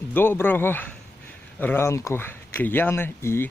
Доброго ранку, кияни і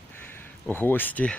гості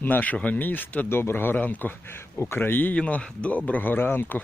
нашого міста. Доброго ранку, Україно, доброго ранку,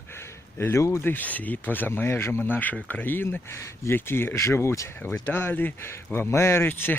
люди всі поза межами нашої країни, які живуть в Італії, в Америці,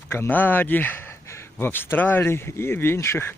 в Канаді, в Австралії і в інших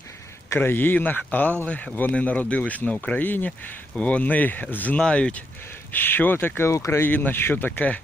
країнах, але вони народились на Україні, вони знають, що таке Україна, що таке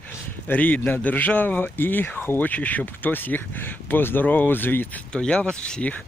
рідна держава, і хочуть, щоб хтось їх поздоровив звідси. То я вас всіх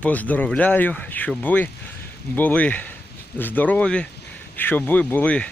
поздоровляю, щоб ви були здорові, щоб ви були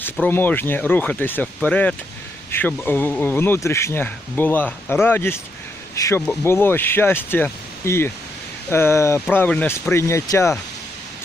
спроможні рухатися вперед, щоб внутрішня була радість, щоб було щастя і правильне сприйняття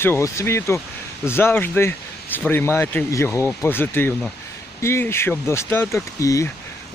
цього світу, завжди сприймайте його позитивно. І щоб достаток і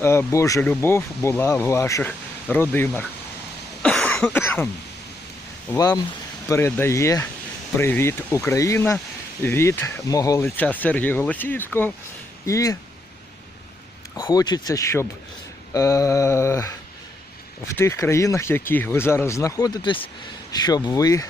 е, Божа любов була в ваших родинах. Вам передає привіт Україна від мого лиця Сергія Голосіївського. І хочеться, щоб е, в тих країнах, в яких ви зараз знаходитесь, щоб ви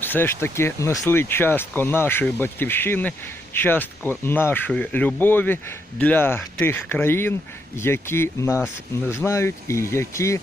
все ж таки несли частку нашої батьківщини, частку нашої любові для тих країн, які нас не знають і які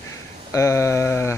е,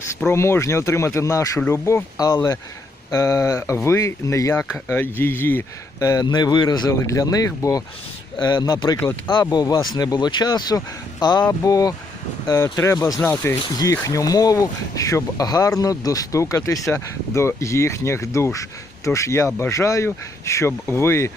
спроможні отримати нашу любов, але е, ви ніяк е, її е, не виразили для них, бо, наприклад, або у вас не було часу, або треба знати їхню мову, щоб гарно достукатися до їхніх душ. Тож я бажаю, щоб ви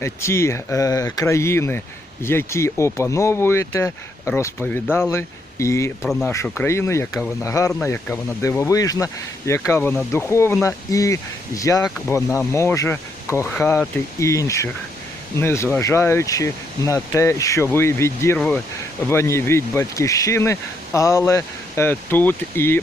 е, ті е, країни, які опановуєте, розповідали і про нашу країну, яка вона гарна, яка вона дивовижна, яка вона духовна і як вона може кохати інших, незважаючи на те, що ви відірвані від батьківщини, але е, тут і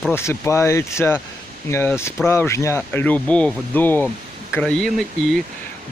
просипається е, справжня любов до країни і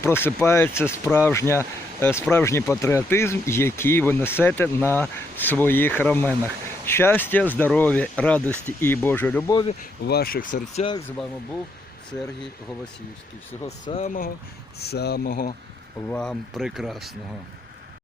просипається справжня, е, справжній патріотизм, який ви несете на своїх раменах. Щастя, здоров'я, радості і Божої любові в ваших серцях. З вами був Сергій Голосіївський. Всього самого, самого вам прекрасного.